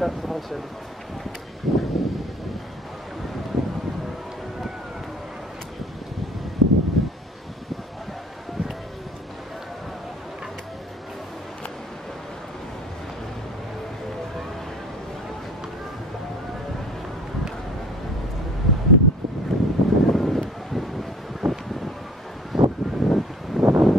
That's the whole.